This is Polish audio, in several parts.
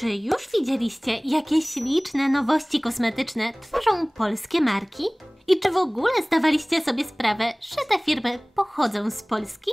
Czy już widzieliście, jakie śliczne nowości kosmetyczne tworzą polskie marki? I czy w ogóle zdawaliście sobie sprawę, że te firmy pochodzą z Polski?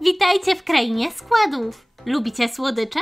Witajcie w krainie składów! Lubicie słodycze?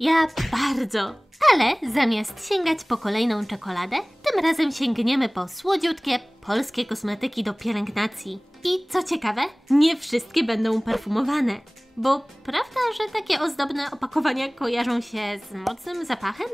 Ja bardzo! Ale zamiast sięgać po kolejną czekoladę, tym razem sięgniemy po słodziutkie polskie kosmetyki do pielęgnacji. I co ciekawe, nie wszystkie będą perfumowane. Bo prawda, że takie ozdobne opakowania kojarzą się z mocnym zapachem?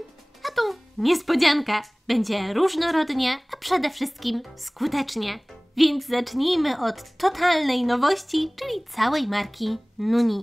A tu niespodzianka! Będzie różnorodnie, a przede wszystkim skutecznie. Więc zacznijmy od totalnej nowości, czyli całej marki Nuni.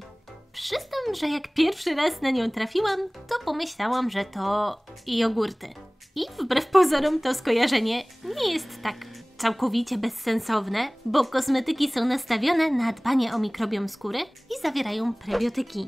Przyznam, że jak pierwszy raz na nią trafiłam, to pomyślałam, że to jogurty. I wbrew pozorom to skojarzenie nie jest tak całkowicie bezsensowne, bo kosmetyki są nastawione na dbanie o mikrobiom skóry i zawierają prebiotyki.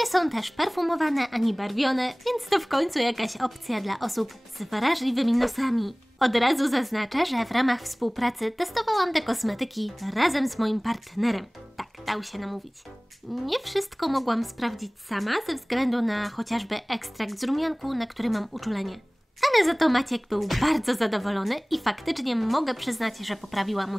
Nie są też perfumowane ani barwione, więc to w końcu jakaś opcja dla osób z wrażliwymi nosami. Od razu zaznaczę, że w ramach współpracy testowałam te kosmetyki razem z moim partnerem. Tak, dał się namówić. Nie wszystko mogłam sprawdzić sama ze względu na chociażby ekstrakt z rumianku, na który mam uczulenie. Ale za to Maciek był bardzo zadowolony i faktycznie mogę przyznać, że poprawiła mu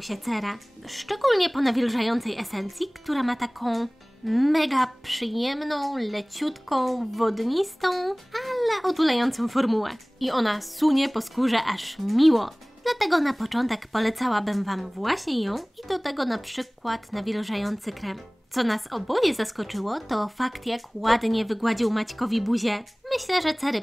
się cera. Szczególnie po nawilżającej esencji, która ma taką mega przyjemną, leciutką, wodnistą, ale otulającą formułę. I ona sunie po skórze aż miło. Dlatego na początek polecałabym Wam właśnie ją i do tego na przykład nawilżający krem. Co nas oboje zaskoczyło, to fakt, jak ładnie wygładził Maćkowi buzię. Myślę, że cery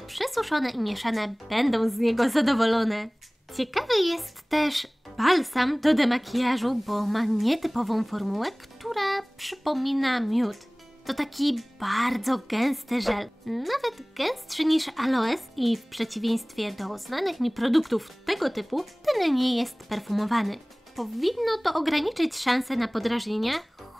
przesuszone i mieszane będą z niego zadowolone. Ciekawy jest też balsam do demakijażu, bo ma nietypową formułę, która przypomina miód. To taki bardzo gęsty żel, nawet gęstszy niż aloes i w przeciwieństwie do znanych mi produktów tego typu, ten nie jest perfumowany. Powinno to ograniczyć szanse na podrażnienia,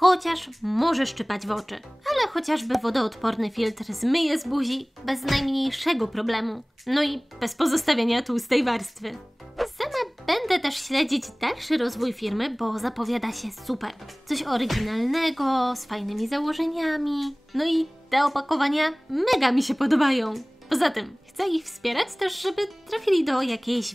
chociaż może szczypać w oczy. Ale chociażby wodoodporny filtr zmyje z buzi bez najmniejszego problemu. No i bez pozostawienia tłustej warstwy. Sama będę też śledzić dalszy rozwój firmy, bo zapowiada się super. Coś oryginalnego, z fajnymi założeniami. No i te opakowania mega mi się podobają. Poza tym, chcę ich wspierać też, żeby trafili do jakiejś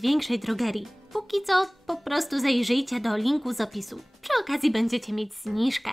większej drogerii. Póki co, po prostu zajrzyjcie do linku z opisu. Przy okazji będziecie mieć zniżkę.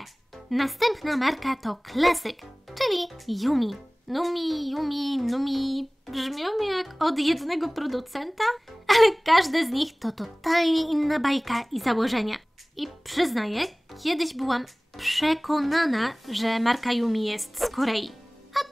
Następna marka to Klasyk, czyli Yumi. Numi, Yumi, Numi brzmią jak od jednego producenta, ale każde z nich to totalnie inna bajka i założenia. I przyznaję, kiedyś byłam przekonana, że marka Yumi jest z Korei.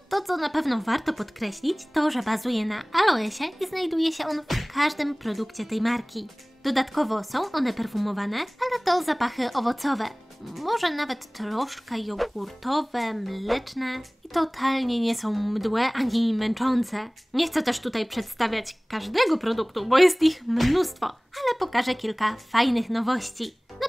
To, co na pewno warto podkreślić, to, że bazuje na aloesie i znajduje się on w każdym produkcie tej marki. Dodatkowo są one perfumowane, ale to zapachy owocowe. Może nawet troszkę jogurtowe, mleczne i totalnie nie są mdłe ani męczące. Nie chcę też tutaj przedstawiać każdego produktu, bo jest ich mnóstwo, ale pokażę kilka fajnych nowości. Na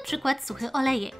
przykład suchy olejek.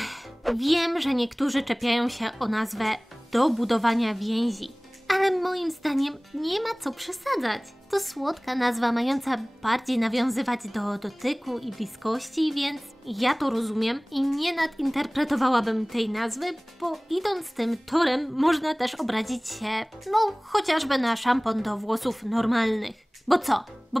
Wiem, że niektórzy czepiają się o nazwę do budowania więzi. Ale moim zdaniem nie ma co przesadzać. To słodka nazwa mająca bardziej nawiązywać do dotyku i bliskości, więc ja to rozumiem i nie nadinterpretowałabym tej nazwy, bo idąc tym torem można też obrazić się, no chociażby na szampon do włosów normalnych. Bo co? Bo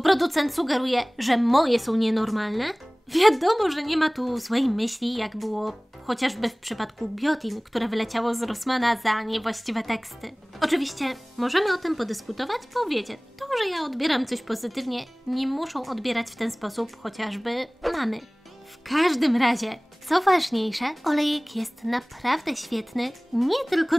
producent sugeruje, że moje są nienormalne? Wiadomo, że nie ma tu złej myśli, jak było chociażby w przypadku Biotin, które wyleciało z Rossmana za niewłaściwe teksty. Oczywiście możemy o tym podyskutować, bo wiecie, to, że ja odbieram coś pozytywnie, nie muszą odbierać w ten sposób chociażby mamy. W każdym razie, co ważniejsze, olejek jest naprawdę świetny nie tylko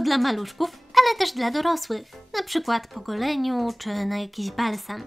dla maluszków, ale też dla dorosłych, na przykład po goleniu czy na jakiś balsam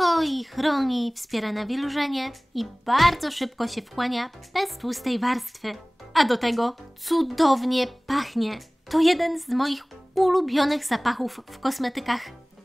koi, chroni, wspiera nawilżenie i bardzo szybko się wchłania bez tłustej warstwy. A do tego cudownie pachnie. To jeden z moich ulubionych zapachów w kosmetykach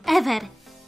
ever.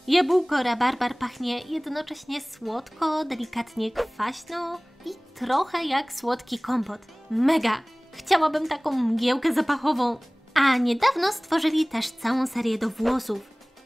Jabłko rabarbar pachnie jednocześnie słodko, delikatnie kwaśno i trochę jak słodki kompot. Mega! Chciałabym taką mgiełkę zapachową. A niedawno stworzyli też całą serię do włosów.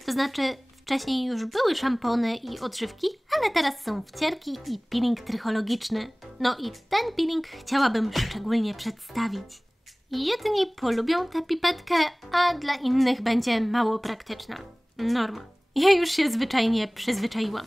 To znaczy Wcześniej już były szampony i odżywki, ale teraz są wcierki i peeling trychologiczny. No i ten peeling chciałabym szczególnie przedstawić. Jedni polubią tę pipetkę, a dla innych będzie mało praktyczna. Norma. Ja już się zwyczajnie przyzwyczaiłam.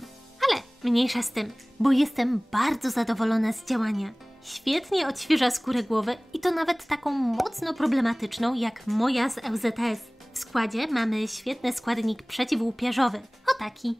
Ale mniejsza z tym, bo jestem bardzo zadowolona z działania. Świetnie odświeża skórę głowy i to nawet taką mocno problematyczną jak moja z LZS. W składzie mamy świetny składnik przeciwłupieżowy, o taki.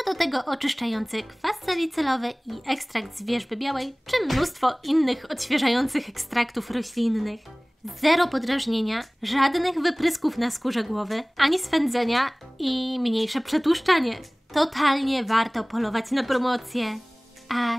A do tego oczyszczający kwas salicylowy i ekstrakt z wierzby białej, czy mnóstwo innych odświeżających ekstraktów roślinnych. Zero podrażnienia, żadnych wyprysków na skórze głowy, ani swędzenia i mniejsze przetłuszczanie. Totalnie warto polować na promocję. A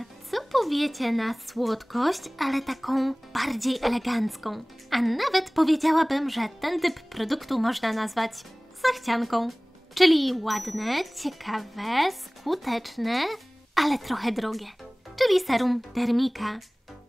powiecie na słodkość, ale taką bardziej elegancką? A nawet powiedziałabym, że ten typ produktu można nazwać zachcianką. Czyli ładne, ciekawe, skuteczne, ale trochę drogie. Czyli serum Dermika.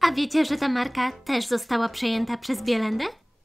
A wiecie, że ta marka też została przejęta przez Bielendę?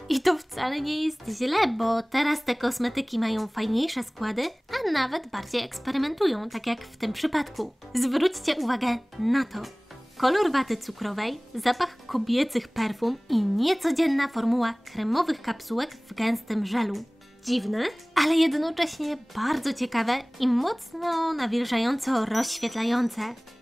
I to wcale nie jest źle, bo teraz te kosmetyki mają fajniejsze składy, a nawet bardziej eksperymentują, tak jak w tym przypadku. Zwróćcie uwagę na to. Kolor waty cukrowej, zapach kobiecych perfum i niecodzienna formuła kremowych kapsułek w gęstym żelu. Dziwne, ale jednocześnie bardzo ciekawe i mocno nawilżająco rozświetlające.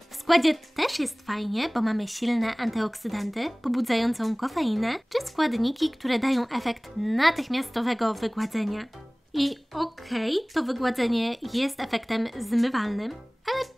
W składzie też jest fajnie, bo mamy silne antyoksydanty, pobudzającą kofeinę, czy składniki, które dają efekt natychmiastowego wygładzenia. I okej, okay, to wygładzenie jest efektem zmywalnym,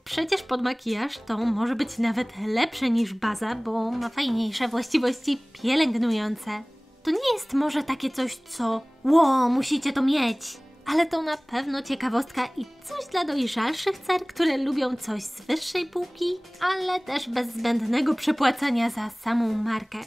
przecież pod makijaż to może być nawet lepsze niż baza, bo ma fajniejsze właściwości pielęgnujące. To nie jest może takie coś, co ło, musicie to mieć, ale to na pewno ciekawostka i coś dla dojrzalszych cer, które lubią coś z wyższej półki, ale też bez zbędnego przepłacania za samą markę.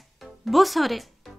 Bo sorry,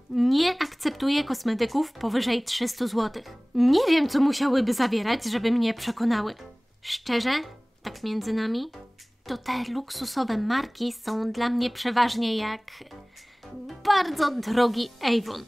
nie akceptuję kosmetyków powyżej 300 zł. Nie wiem, co musiałyby zawierać, żeby mnie przekonały. Szczerze, tak między nami, to te luksusowe marki są dla mnie przeważnie jak bardzo drogi Avon.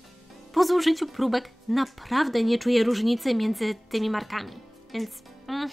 Po zużyciu próbek naprawdę nie czuję różnicy między tymi markami, więc mm,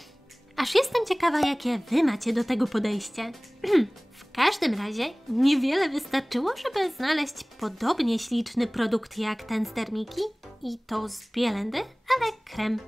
aż jestem ciekawa, jakie Wy macie do tego podejście. w każdym razie niewiele wystarczyło, żeby znaleźć podobnie śliczny produkt jak ten z Dermiki i to z Bielendy, ale krem.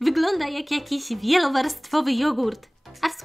Wygląda jak jakiś wielowarstwowy jogurt,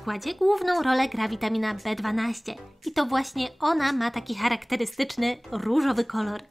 składzie główną rolę gra witamina B12 i to właśnie ona ma taki charakterystyczny różowy kolor.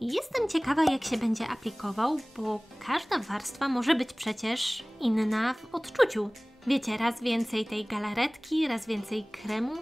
Jestem ciekawa, jak się będzie aplikował, bo każda warstwa może być przecież inna w odczuciu. Wiecie, raz więcej tej galaretki, raz więcej kremu.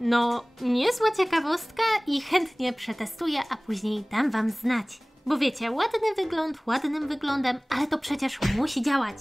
No, niezła ciekawostka i chętnie przetestuję, a później dam Wam znać. Bo wiecie, ładny wygląd ładnym wyglądem, ale to przecież musi działać.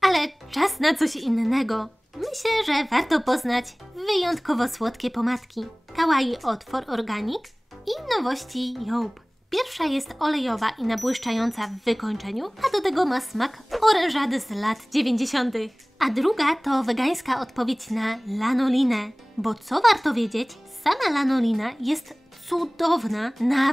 Ale czas na coś innego. Myślę, że warto poznać wyjątkowo słodkie pomadki. Kawaii Otwór Organic i nowości Job. Pierwsza jest olejowa i nabłyszczająca w wykończeniu, a do tego ma smak orężady z lat 90. A druga to wegańska odpowiedź na lanolinę. Bo co warto wiedzieć, sama lanolina jest cudowna na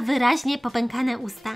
wyraźnie popękane usta,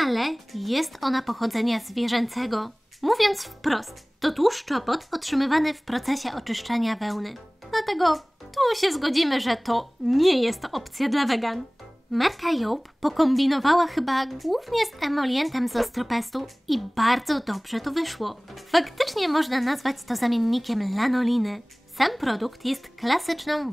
ale jest ona pochodzenia zwierzęcego. Mówiąc wprost, to tłuszcz czopot otrzymywany w procesie oczyszczania wełny. Dlatego tu się zgodzimy, że to nie jest opcja dla wegan. Marka Job pokombinowała chyba głównie z emolientem z ostropestu i bardzo dobrze to wyszło. Faktycznie można nazwać to zamiennikiem lanoliny. Sam produkt jest klasyczną,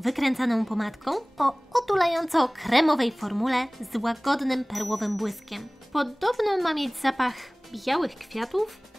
wykręcaną pomadką o otulająco-kremowej formule z łagodnym perłowym błyskiem. Podobno ma mieć zapach białych kwiatów,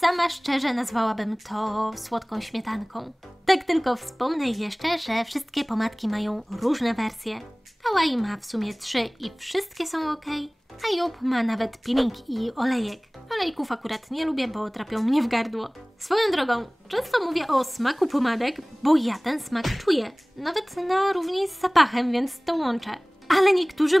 sama szczerze nazwałabym to słodką śmietanką. Tak tylko wspomnę jeszcze, że wszystkie pomadki mają różne wersje. Kawaii ma w sumie trzy i wszystkie są ok, a Job ma nawet peeling i olejek. Olejków akurat nie lubię, bo trapią mnie w gardło. Swoją drogą, często mówię o smaku pomadek, bo ja ten smak czuję. Nawet na równi z zapachem, więc to łączę. Ale niektórzy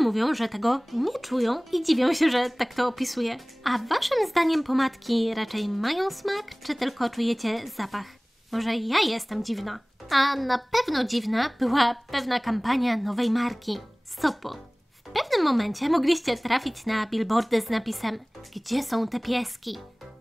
mówią, że tego nie czują i dziwią się, że tak to opisuję. A waszym zdaniem pomadki raczej mają smak, czy tylko czujecie zapach? Może ja jestem dziwna? A na pewno dziwna była pewna kampania nowej marki Sopo. W pewnym momencie mogliście trafić na billboardy z napisem Gdzie są te pieski?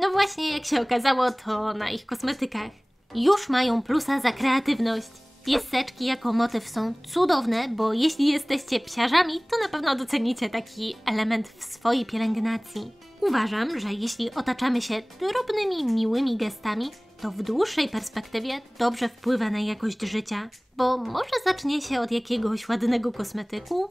No właśnie, jak się okazało, to na ich kosmetykach. Już mają plusa za kreatywność. Pieseczki jako motyw są cudowne, bo jeśli jesteście psiarzami, to na pewno docenicie taki element w swojej pielęgnacji. Uważam, że jeśli otaczamy się drobnymi, miłymi gestami, to w dłuższej perspektywie dobrze wpływa na jakość życia. Bo może zacznie się od jakiegoś ładnego kosmetyku,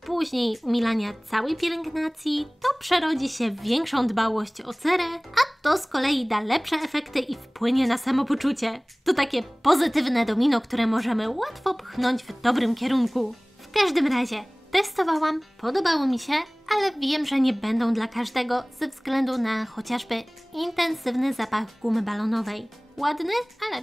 później umilania całej pielęgnacji, to przerodzi się w większą dbałość o cerę, a to z kolei da lepsze efekty i wpłynie na samopoczucie. To takie pozytywne domino, które możemy łatwo pchnąć w dobrym kierunku. W każdym razie, testowałam, podobało mi się, ale wiem, że nie będą dla każdego ze względu na chociażby intensywny zapach gumy balonowej. Ładny, ale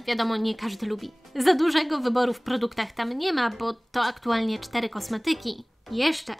wiadomo, nie każdy lubi. Za dużego wyboru w produktach tam nie ma, bo to aktualnie cztery kosmetyki. Jeszcze,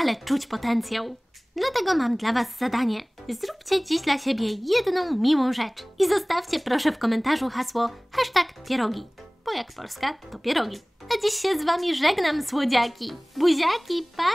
ale czuć potencjał. Dlatego mam dla Was zadanie. Zróbcie dziś dla siebie jedną miłą rzecz i zostawcie proszę w komentarzu hasło hashtag pierogi, bo jak Polska to pierogi. A dziś się z Wami żegnam, słodziaki. Buziaki, pa!